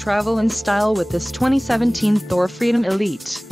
travel in style with this 2017 Thor Freedom Elite.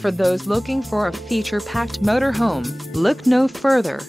For those looking for a feature-packed motorhome, look no further.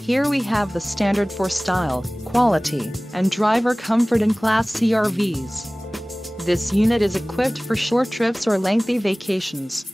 Here we have the standard for style, quality, and driver comfort in Class C RVs. This unit is equipped for short trips or lengthy vacations.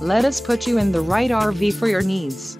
Let us put you in the right RV for your needs.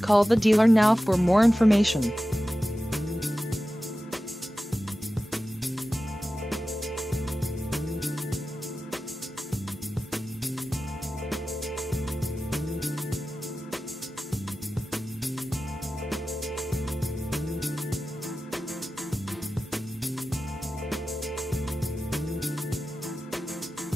Call the dealer now for more information.